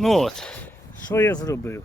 Ну от, що я зробив?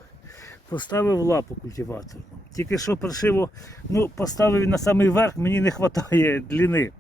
Поставив лапу культиватор. Тільки що прошиво, ну, поставив на самий верх, мені не вистачає длини.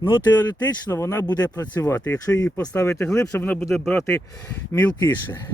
Ну, теоретично вона буде працювати. Якщо її поставити глибше, вона буде брати мілкіше.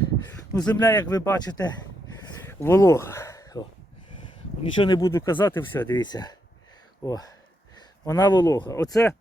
Ну, земля, як ви бачите, волога. О. Нічого не буду казати, все, дивіться. О. Вона волога. Оце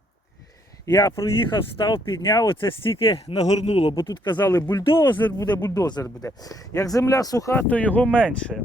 я проїхав, став, підняв, оце стільки нагорнуло, бо тут казали бульдозер буде, бульдозер буде. Як земля суха, то його менше.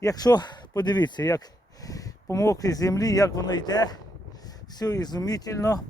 Якщо подивіться, як по мокрій землі, як воно йде, все ізумітельно.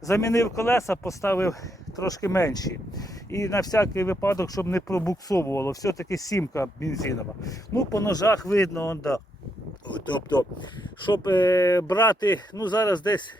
Замінив колеса, поставив трошки менші. І на всякий випадок, щоб не пробуксовувало, все-таки сімка бензинова. Ну, по ножах видно, он, да. Тобто, щоб е, брати, ну зараз десь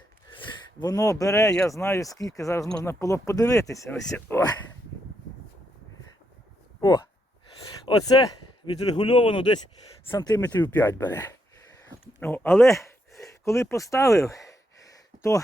воно бере, я знаю скільки, зараз можна було подивитися. Ось. О. О. Оце відрегульовано десь сантиметрів 5 бере. О, але коли поставив, то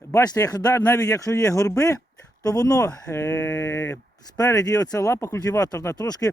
бачите, як, навіть якщо є горби, то воно е, спереді оця лапа культиваторна трошки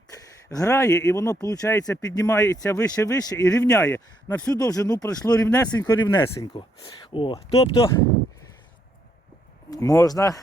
грає і воно виходить, піднімається вище вище і рівняє. На всю довжину пройшло рівнесенько, рівнесенько. О, тобто можна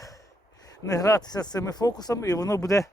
не гратися з цими фокусами і воно буде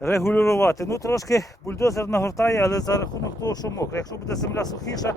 регулювати. Ну трошки бульдозер нагортає, але за рахунок того, що мокре. Якщо буде земля сухіша,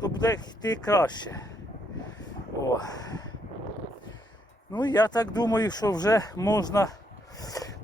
то буде йти краще. О. Ну я так думаю, що вже можна.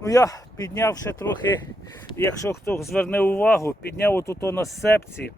Ну я підняв ще трохи, якщо хто зверне увагу, підняв отут на сепці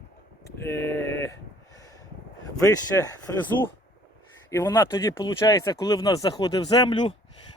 е, вище фрезу. І вона тоді, виходить, коли в нас заходить в землю,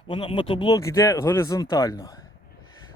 воно, мотоблок йде горизонтально.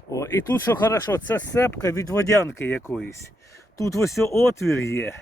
О, і тут що хорошо, це сепка від водянки якоїсь. Тут ось отвір є.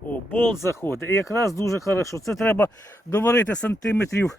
О, болт заходить. І якраз дуже хорошо. Це треба доварити сантиметрів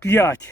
5.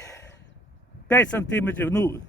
5 сантиметрів, ну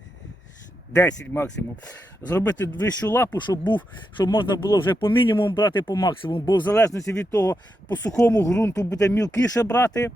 10 максимум. Зробити вищу лапу, щоб був, щоб можна було вже по мінімуму брати по максимуму. Бо в залежності від того, по сухому ґрунту буде мілкіше брати,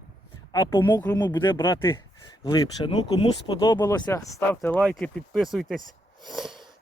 а по мокрому буде брати глибше. Ну, кому сподобалося, ставте лайки, підписуйтесь,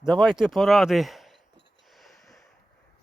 давайте поради.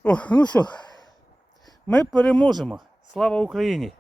О, ну що, ми переможемо. Слава Україні!